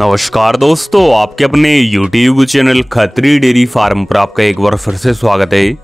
नमस्कार दोस्तों, आपके अपने YouTube channel Khatri dairy farm पर आपका एक बार फिर से स्वागत है।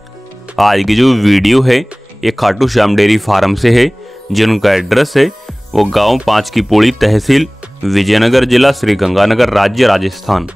आज की जो वीडियो है, ये खाटू श्याम डेयरी फार्म से है, जिनका एड्रेस है, वो गाँव पाँच की पोड़ी तहसील विजयनगर जिला श्री गंगानगर राज्य राजस्थान।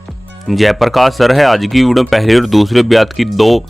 जयप्रकाश सर है, आज की वीडियो पहले और दूसरे ब्याज की दो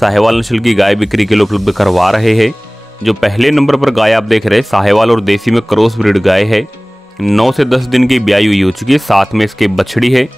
साहेवाल नस्ल की गाय बिक्री के लिए उपलब्ध करवा रहे हैं। जो पहले नंबर पर गाय आप देख रहे हैं, साहेवाल और देसी में क्रॉस ब्रीड गाय है। नौ से दस दिन की ब्याई हुई हो चुकी है, साथ में इसके बछड़ी है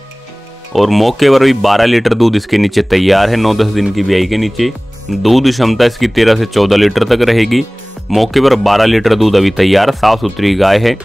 और मौके पर भी बारह लीटर दूध इसके नीचे तैयार है, नौ दस दिन की ब्याई के नीचे। दूध क्षमता इसकी तेरह से चौदह लीटर तक रहेगी। मौके पर बारह लीटर दूध अभी तैयार साफ़ सुथरी गाय है,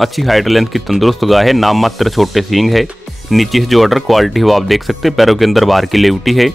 अच्छी हाइट लेंथ की तंदुरुस्त गाय है, नाम मात्र छोटे सींग है। नीचे से जो ऑर्डर क्वालिटी वो आप देख सकते हैं, पैरों के अंदर बाहर की लेवटी है,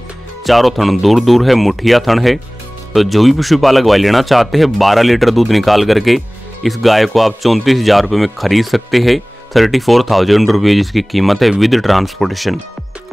चारों थन दूर दूर है, मुठिया थन है। तो जो भी पशुपालक भाई लेना चाहते हैं, बारह लीटर दूध निकाल करके इस गाय को आप चौंतीस हज़ार रुपये में खरीद सकते हैं। थर्टी फोर थाउज़ेंड रुपये जिसकी कीमत है विद ट्रांसपोर्टेशन।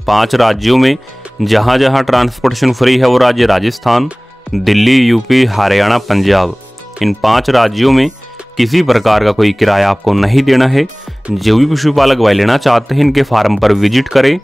पाँच राज्यों में जहाँ जहाँ ट्रांसपोर्टेशन फ्री है वो राज्य राजस्थान, दिल्ली, यूपी, हरियाणा, पंजाब। इन पाँच राज्यों में किसी प्रकार का कोई किराया आपको नहीं देना है। जो भी पशुपालक भाई लेना चाहते हैं, इनके फार्म पर विज़िट करें।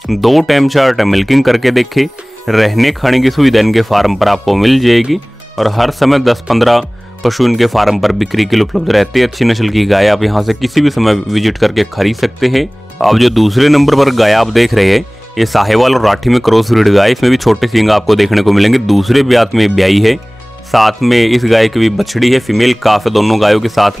दो टाइम चार टाइम मिल्किंग करके देखें। रहने खाने की सुविधा इनके फार्म पर आपको मिल जाएगी और हर समय 10-15 पशु इनके फार्म पर बिक्री के लिए उपलब्ध रहते हैं। अच्छी नस्ल की गाय आप यहाँ से किसी भी समय विज़िट करके खरीद सकते हैं। अब जो दूसरे नंबर पर गाय आप देख रहे हैं, ये साहेवाल और राठी में क्रॉस ब्रीड गाय, इसमें भी छोटे सिंग आपको देखने को मिलेंगे। दूसरे ब्यात में ब्याई है, साथ में इस गाय की भी बछड़ी है, फीमेल काफ है दोनों गायों के साथ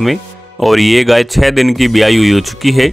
में। और ये गाय छह दिन की ब्याई हुई हो चुकी है।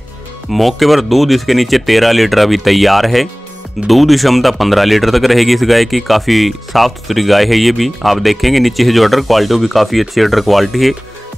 मौके पर दूध इसके नीचे तेरह लीटर अभी तैयार है। दूध क्षमता पंद्रह लीटर तक रहेगी इस गाय की। काफ़ी साफ़ सुथरी गाय है ये भी। आप देखेंगे नीचे से जो अडर क्वालिटी वो भी काफ़ी अच्छी अडर क्वालिटी है।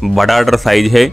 बड़ा अडर साइज़ है।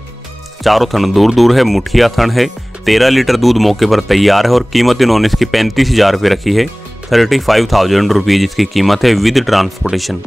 चारों थन दूर दूर है, मुठिया थन है। तेरह लीटर दूध मौके पर तैयार है और कीमत इन्होंने इसकी पैंतीस हज़ार रुपये रखी है। थर्टी फाइव थाउज़ेंड रुपीज़ इसकी कीमत है विद ट्रांसपोर्टेशन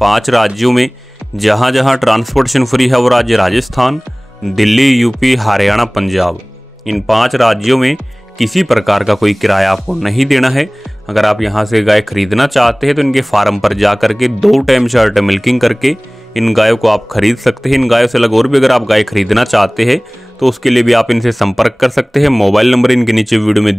पाँच राज्यों में जहाँ जहाँ ट्रांसपोर्टेशन फ्री है, वो राज्य राजस्थान, दिल्ली, यूपी, हरियाणा, पंजाब। इन पाँच राज्यों में किसी प्रकार का कोई किराया आपको नहीं देना है। अगर आप यहाँ से गाय खरीदना चाहते हैं तो इनके फार्म पर जा करके दो टाइम शर्ट मिल्किंग करके इन गायों को आप खरीद सकते हैं। इन गायों से अलग और भी अगर आप गाय खरीदना चाहते हैं तो उसके लिए भी आप इनसे संपर्क कर सकते हैं। मोबाइल नंबर इनके नीचे वीडियो में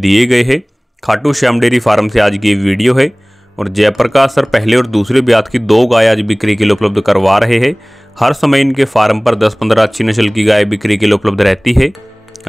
दिए गए हैं। खाटू श्याम डेयरी फार्म से आज की वीडियो है। और जयप्रकाश सर, पहले और दूसरे ब्याज की दो गाय आज बिक्री के लिए उपलब्ध करवा रहे हैं। हर समय इनके फार्म पर 10-15 अच्छी नस्ल की गाय बिक्री के लिए उपलब्ध रहती है।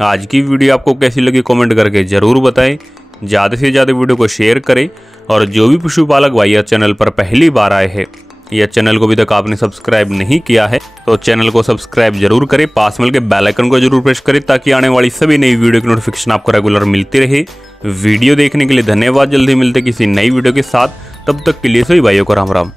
आज की वीडियो आपको कैसी लगी कमेंट करके ज़रूर बताएँ। ज़्यादा से ज़्यादा वीडियो को शेयर करें और जो भी पशुपालक भाई या चैनल पर पहली बार आए हैं या चैनल को अभी तक आपने सब्सक्राइब नहीं किया है तो चैनल को सब्सक्राइब ज़रूर करें। पास मिल के बेल आइकन को ज़रूर प्रेस करें ताकि आने वाली सभी नई वीडियो की नोटिफिकेशन आपको रेगुलर मिलती रहे। वीडियो देखने के लिए धन्यवाद। जल्दी मिलते किसी नई वीडियो के साथ। तब तक के लिए सभी भाइयों को राम राम।